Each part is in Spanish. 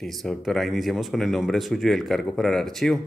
Listo, doctora. Iniciamos con el nombre suyo y el cargo para el archivo.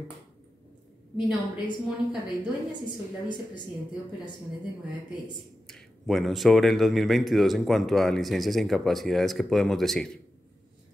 Mi nombre es Mónica Rey Dueñas y soy la vicepresidente de operaciones de Nueva EPS. Bueno, sobre el 2022 en cuanto a licencias e incapacidades, ¿qué podemos decir?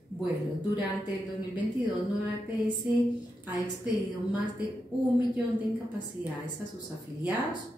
Bueno, durante el 2022 Nueva EPS ha expedido más de un millón de incapacidades a sus afiliados.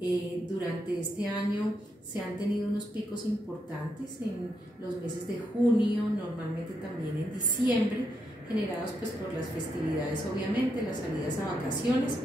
Eh, durante este año se han tenido unos picos importantes en los meses de junio, normalmente también en diciembre, generados pues por las festividades obviamente, las salidas a vacaciones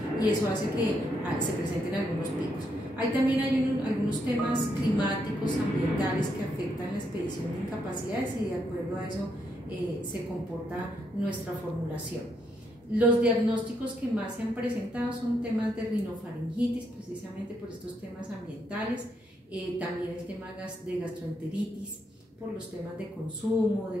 y eso hace que ah, se presenten algunos picos. Hay también hay algunos temas climáticos, ambientales que afectan la expedición de incapacidades y de acuerdo a eso eh, se comporta nuestra formulación. Los diagnósticos que más se han presentado son temas de rinofaringitis, precisamente por estos temas ambientales, eh, también el tema de gastroenteritis, por los temas de consumo, de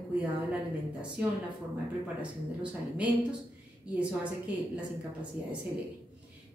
cuidado de la alimentación, la forma de preparación de los alimentos y eso hace que las incapacidades se eleven.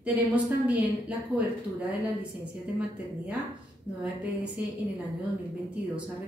Tenemos también la cobertura de las licencias de maternidad. Nueva EPS en el año 2022 ha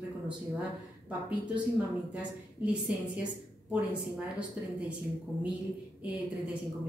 reconocido a papitos y mamitas licencias por encima de los 35 mil eh,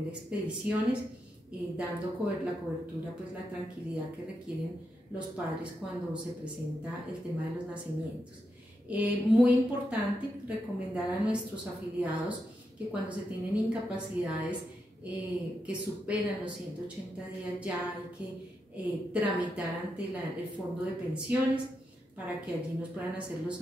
expediciones, eh, dando la cobertura, pues la tranquilidad que requieren los padres cuando se presenta el tema de los nacimientos. Eh, muy importante recomendar a nuestros afiliados que cuando se tienen incapacidades que superan los 180 días ya hay que tramitar ante el fondo de pensiones para que allí nos puedan hacer los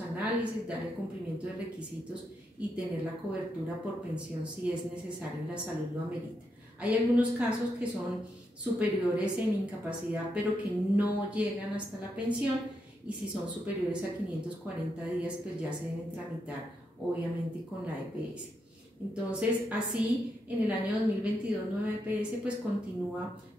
análisis, dar el cumplimiento de requisitos y tener la cobertura por pensión si es necesario la salud lo amerita. Hay algunos casos que son superiores en incapacidad, pero que no llegan hasta la pensión, y si son superiores a 540 días, pues ya se deben tramitar, obviamente, con la EPS. Entonces, así, en el año 2022, Nueva EPS pues continúa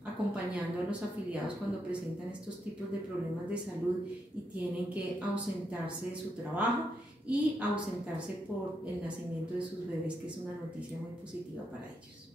acompañando a los afiliados cuando presentan estos tipos de problemas de salud y tienen que ausentarse de su trabajo y ausentarse por el nacimiento de sus bebés, que es una noticia muy positiva para ellos.